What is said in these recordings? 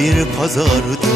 bir pazardı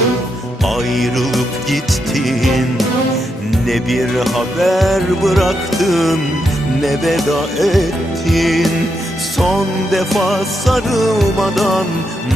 Ayrılıp gittin. Ne bir haber bıraktın Ne veda ettin. Son defa sarılmadan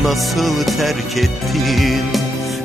Nasıl terk ettin?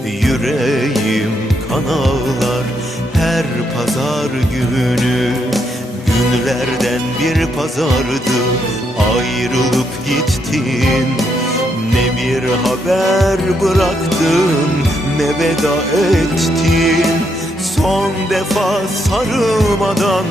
Yüreğim kan ağlar Her pazar günü. Günlerden bir pazardı Ayrılıp gittin bir haber bıraktın Ne veda ettin? Son defa sarılmadan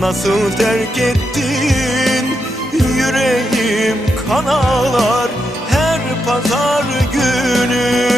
Nasıl terk ettin? Yüreğim kan ağlar Her pazar günü.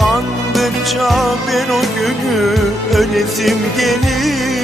Andıkça ben o günü ölesim gelir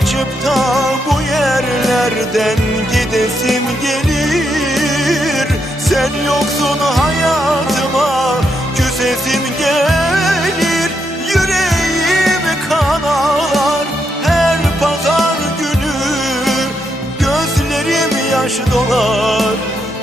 Kaçıp da bu yerlerden gidesim gelir. Sen yoksun hayatıma küsesim gelir. Yüreğim kan ağlar her pazar günü. Gözlerim yaş dolar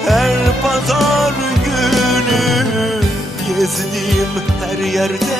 her pazar günü. Gezdiğim her yerde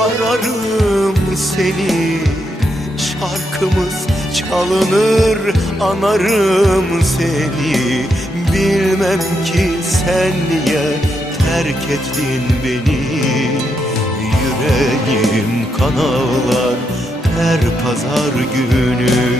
ararım seni Şarkımız çalınır anarım seni. Bilmem ki sen niye terk ettin beni. Yüreğim kan ağlar her pazar günü.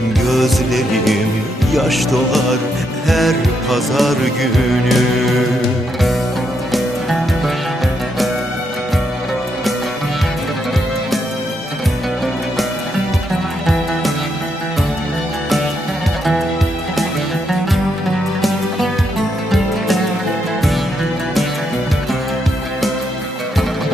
Gözlerim yaş dolar her pazar günü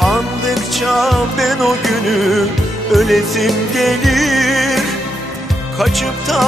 Andıkça ben o günü ölesim gelir. Kaçıp da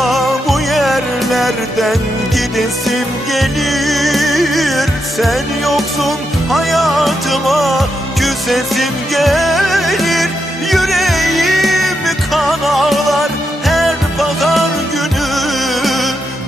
bu yerlerden gidesim gelir. Sen yoksun hayatıma küsesim gelir. Yüreğim kan ağlar her pazar günü.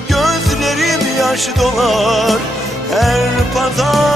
Gözlerim yaş dolar her pazar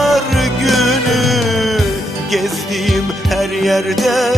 yerde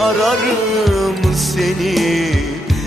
ararım seni.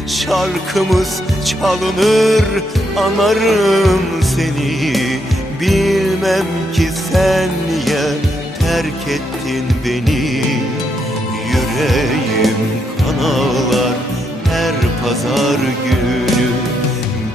Şarkımız çalınır anarım seni. Bilmem ki sen niye terk ettin beni. Yüreğim kan ağlar her pazar günü.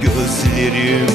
Gözlerim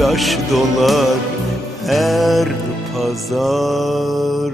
yaş dolar her pazar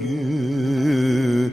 günü